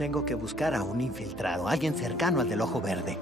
Tengo que buscar a un infiltrado, alguien cercano al del ojo verde.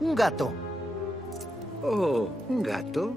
Un gato. Oh, ¿un gato?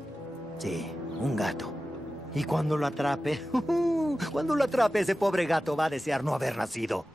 Sí, un gato. Y cuando lo atrape, cuando lo atrape, ese pobre gato va a desear no haber nacido.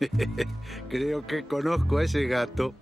Creo que conozco a ese gato.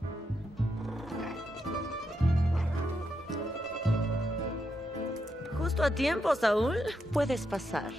Justo a tiempo, Saúl. Puedes pasar.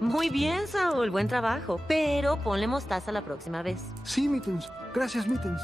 Muy bien, Saúl. Buen trabajo. Pero ponle mostaza la próxima vez. Sí, Mittens. Gracias, Mittens.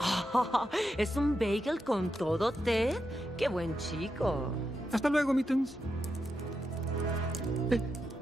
¿Es un bagel con todo té? ¡Qué buen chico! Hasta luego, Mittens.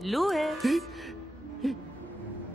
Luis.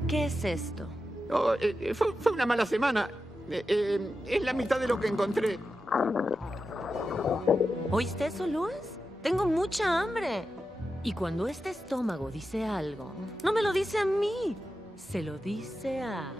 ¿Qué es esto? Oh, eh, eh, fue, fue una mala semana. Eh, eh, es la mitad de lo que encontré. ¿Oíste eso, Luis? Tengo mucha hambre. Y cuando este estómago dice algo, no me lo dice a mí. Se lo dice a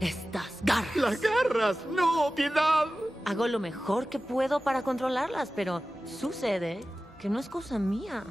estas garras. ¡Las garras! ¡No, piedad! Hago lo mejor que puedo para controlarlas, pero sucede que no es cosa mía.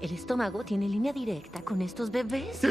El estómago tiene línea directa con estos bebés.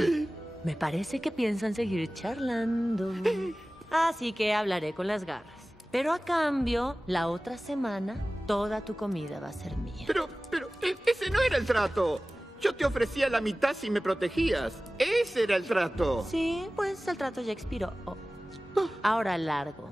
Me parece que piensan seguir charlando. Así que hablaré con las garras. Pero a cambio, la otra semana, toda tu comida va a ser mía. Pero, pero, e- ese no era el trato. Yo te ofrecía la mitad si me protegías. Ese era el trato. Sí, pues el trato ya expiró. Ahora largo.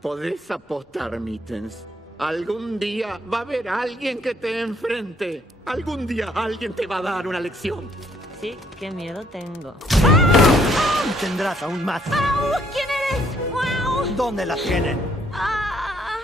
Podés apostar, Mittens. Algún día va a haber alguien que te enfrente. Algún día alguien te va a dar una lección. Sí, qué miedo tengo. Y tendrás aún más. ¡Au! ¿Quién eres? ¡Wow! ¿Dónde la tienen? ¡Ah!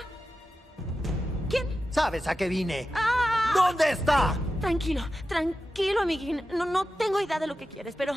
¿Quién? ¿Sabes a qué vine? ¡Ah! ¿Dónde está? Tranquilo, tranquilo, amiguín. No, no tengo idea de lo que quieres, pero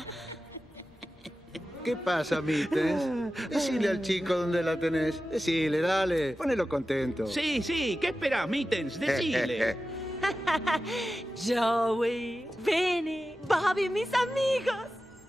¿Qué pasa, Mittens? Decile al chico dónde la tenés. Decile, dale. Ponelo contento. Sí, sí, ¿qué esperás, Mittens? Decile. Joey, Benny, Bobby, mis amigos.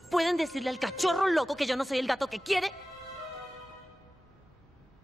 ¿Pueden decirle al cachorro loco que yo no soy el gato que quiere?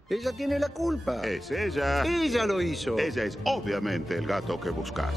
Ella tiene la culpa. Es ella. Ella lo hizo. Ella es obviamente el gato que buscas.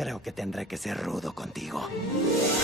Creo que tendré que ser rudo contigo.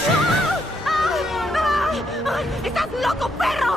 ¡Ah! ¡Ah! ¡Ah! ¡Estás loco, perro!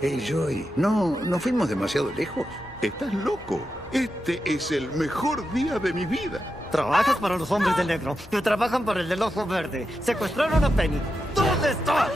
Hey, Joy, no, no fuimos demasiado lejos. Estás loco. Este es el mejor día de mi vida. Trabajas para los hombres del negro, que trabajan para el del ojo verde. Secuestraron a Penny. ¿Dónde está?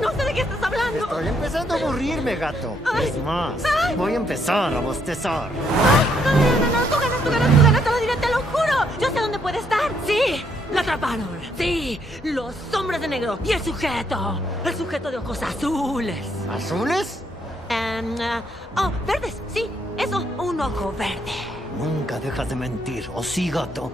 No sé de qué estás hablando. Estoy empezando a aburrirme, gato. Es más, voy a empezar a bostezar. No, no, no, no, tú ganas, tú ganas, tú ganas, te lo juro. Yo sé dónde puede estar. Sí, la atraparon. Sí, los hombres de negro y el sujeto. El sujeto de ojos azules. ¿Azules? Ah, oh, verdes, sí, eso, un ojo verde. Nunca dejas de mentir. Gato.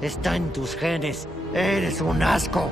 Está en tus genes. Eres un asco.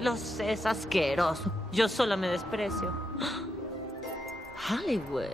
Lo sé, es asqueroso. Yo sola me desprecio. Hollywood.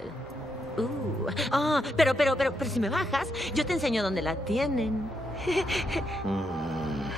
Uh. Ah, pero, pero, pero, pero si me bajas, yo te enseño dónde la tienen. Mm,